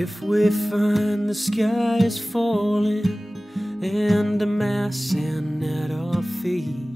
If we find the sky is falling and a mass sand at our feet,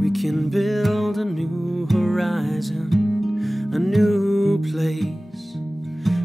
we can build a new horizon, a new place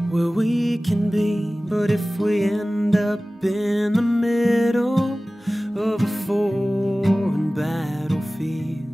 where we can be. But if we end up in the middle of a foreign battlefield,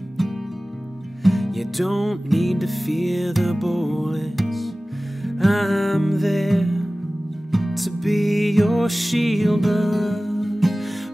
you don't need to fear the bullets. I'm there to be your shield, but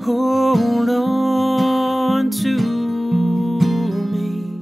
hold on to me.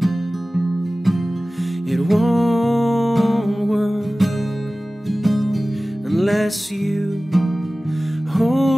It won't work unless you hold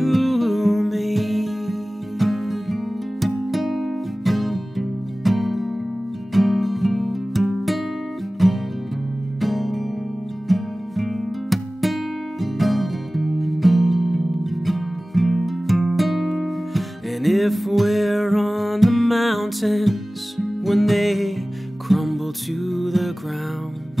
if we're on the mountains when they crumble to the ground,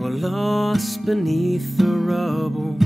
or lost beneath the rubble,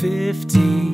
fifty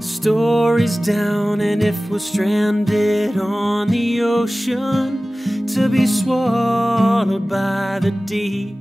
stories down, and if we're stranded on the ocean to be swallowed by the deep,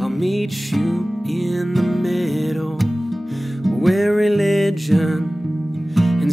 I'll meet you in the middle where religion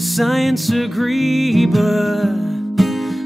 science agree, but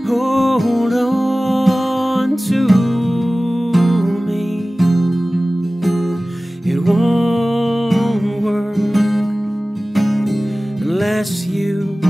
hold on to me. It won't work unless you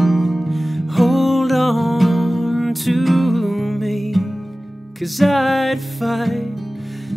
hold on to me. Cause I'd fight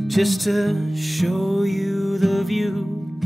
just to show you the view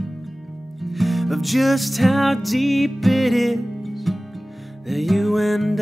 of just how deep it is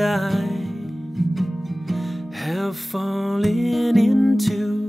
I have fallen into.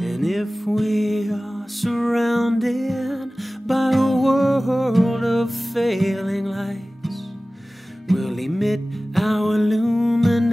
And if we are surrounded by a world of failing lights, we'll emit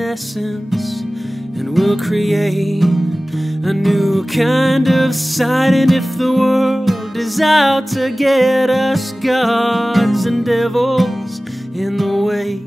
luminescence and we'll create a new kind of sight. And if the world is out to get us, gods and devils in the way,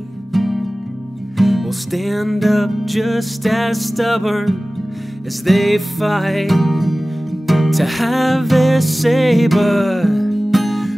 we'll stand up just as stubborn as they fight to have their say, but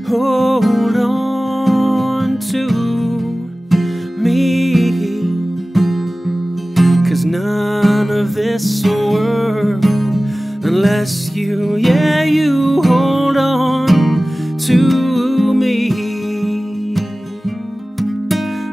hold on this work unless you, yeah, you hold on to me.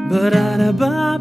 Da da ba